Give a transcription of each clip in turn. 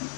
you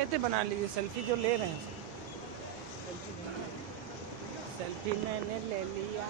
लेते बना लीजिए सेल्फी जो ले रहे हैं। सेल्फी मैंने ले लिया।